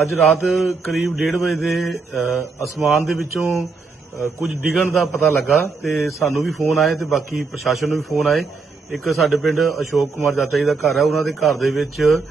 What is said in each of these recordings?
ਅੱਜ ਰਾਤ ਕਰੀਬ 1:30 ਵਜੇ ਦੇ ਅਸਮਾਨ ਦੇ ਵਿੱਚੋਂ ਕੁਝ ਡਿੱਗਣ ਦਾ ਪਤਾ ਲੱਗਾ ਤੇ ਸਾਨੂੰ ਵੀ ਫੋਨ ਆਏ ਤੇ ਬਾਕੀ ਪ੍ਰਸ਼ਾਸਨ ਨੂੰ ਵੀ ਫੋਨ ਆਏ। ਇੱਕ ਸਾਡੇ ਪਿੰਡ ਅਸ਼ੋਕ ਕੁਮਾਰ ਚਾਚਾ ਜੀ ਦਾ ਘਰ ਹੈ, ਉਹਨਾਂ ਦੇ ਘਰ ਦੇ ਵਿੱਚ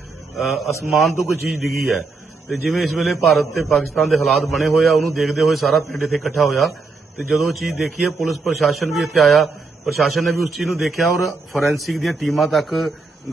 ਅਸਮਾਨ ਤੋਂ ਕੋਈ ਚੀਜ਼ ਡਿੱਗੀ ਹੈ। ਤੇ ਜਿਵੇਂ ਇਸ ਵੇਲੇ ਭਾਰਤ ਤੇ ਪਾਕਿਸਤਾਨ ਦੇ ਹਾਲਾਤ ਬਣੇ ਹੋਏ ਆ, ਉਹਨੂੰ ਦੇਖਦੇ ਹੋਏ ਸਾਰਾ ਪਿੰਡ ਇੱਥੇ ਇਕੱਠਾ ਹੋਇਆ। ਤੇ ਜਦੋਂ ਉਹ ਚੀਜ਼ ਦੇਖੀ ਹੈ, ਪੁਲਿਸ ਪ੍ਰਸ਼ਾਸਨ ਵੀ ਇੱਥੇ ਆਇਆ। ਪ੍ਰਸ਼ਾਸਨ ਨੇ ਵੀ ਉਸ ਚੀਜ਼ ਨੂੰ ਦੇਖਿਆ ਔਰ ਫੋਰੈਂਸਿਕ ਦੀਆਂ ਟੀਮਾਂ ਤੱਕ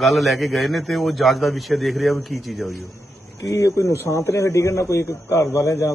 ਗੱਲ ਲੈ ਕੇ ਗਏ ਨੇ ਤੇ ਉਹ ਜਾਂਚ ਦਾ ਵਿਸ਼ੇ ਦੇਖ ਰਿਹਾ ਵੀ ਕੀ ਚੀਜ਼ ਹੋਈ ਉਹ ਕੀ ਇਹ ਕੋਈ ਨੁਕਸਾਨ ਤੇ ਨਹੀਂ ਹੋਇਆ ਡਿੱਗਣ ਨਾਲ ਕੋਈ ਇੱਕ ਘਰ ਵਾਲੇ ਜਾਂ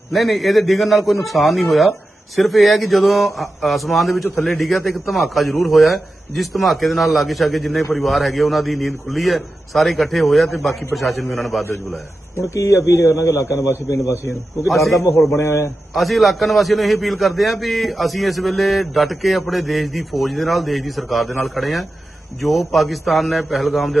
ਨਹੀਂ ਨਹੀਂ ਇਹਦੇ ਡਿੱਗਣ ਨਾਲ ਕੋਈ ਨੁਕਸਾਨ ਨਹੀਂ ਹੋਇਆ। ਸਿਰਫ ਇਹ ਹੈ ਕਿ ਜਦੋਂ ਅ- ਆਸਮਾਨ ਦੇ ਵਿੱਚੋਂ ਥੱਲੇ ਡਿੱਗਿਆ ਤੇ ਇੱਕ ਧਮਾਕਾ ਜ਼ਰੂਰ ਹੋਇਆ ਹੈ, ਜਿਸ ਧਮਾਕੇ ਦੇ ਨਾਲ ਲਾਗੇ ਛਾਗੇ ਜਿੰਨੇ ਪਰਿਵਾਰ ਹੈਗੇ ਉਹਨਾਂ ਦੀ ਨੀਂਦ ਖੁੱਲੀ ਹੈ ਸਾਰੇ ਇਕੱਠੇ ਹੋਏ ਆ ਤੇ ਬਾਕੀ ਪ੍ਰਸ਼ਾਸਨ ਵੀ ਉਹਨਾਂ ਨੇ ਬਾਅਦ ਵਿੱਚ ਬੁਲਾਇਆ ਹੁਣ ਕੀ ਅਪੀਲ ਕਰਨਾ ਕਿ ਇਲਾਕਾ ਨਿਵਾਸੀ ਪਿੰਡ ਵਾਸੀਆਂ ਨੂੰ? ਕਿਉਂਕਿ ਡਰ ਦਾ ਅਸੀਂ- ਮਾਹੌਲ ਬਣਿਆ ਹੋਇਆ ਹੈ। ਅਸੀਂ ਇਲਾਕਾ ਨਿਵਾਸੀਆਂ ਨੂੰ ਇਹ ਅਪੀਲ ਕਰਦੇ ਹਾਂ ਵੀ ਅਸੀਂ ਇਸ ਵੇਲੇ ਡਟ ਕੇ ਆਪਣੇ ਦੇਸ਼ ਦੀ ਫੌਜ ਦੇ ਨਾਲ ਦੇਸ਼ ਦੀ ਸਰਕਾਰ ਦੇ ਨਾਲ ਖੜੇ ਹਾਂ। ਜੋ ਪਾਕਿਸਤਾਨ ਨੇ ਪਹਿਲਗਾਮ ਦੇ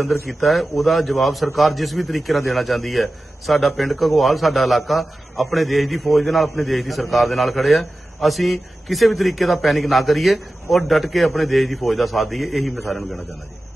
ਅੰਦਰ ਕੀਤਾ ਹੈ, ਉਹਦਾ ਜਵਾਬ ਸਰਕਾਰ ਜਿਸ ਵੀ ਤਰੀਕੇ ਨਾਲ ਦੇਣਾ ਚਾਹੁੰਦੀ ਹੈ, ਸਾਡਾ ਪਿੰਡ ਘਗਵਾਲ, ਸਾਡਾ ਇਲਾਕਾ ਆਪਣੇ ਦੇਸ਼ ਦੀ ਫੌਜ ਦੇ ਨਾਲ, ਆਪਣੇ ਦੇਸ਼ ਦੀ ਸਰਕਾਰ ਦੇ ਨਾਲ ਖੜੇ ਆ। ਅਸੀਂ ਕਿਸੇ ਵੀ ਤਰੀਕੇ ਦਾ ਪੈਨਿਕ ਨਾ ਕਰੀਏ ਔਰ ਡਟ ਕੇ ਆਪਣੇ ਦੇਸ਼ ਦੀ ਫੌਜ ਦਾ ਸਾਥ ਦਈਏ, ਇਹੀ ਮੈਂ ਸਾਰਿਆਂ ਨੂੰ ਕਹਿਣਾ ਚਾਹੁੰਦਾ ਜੀ।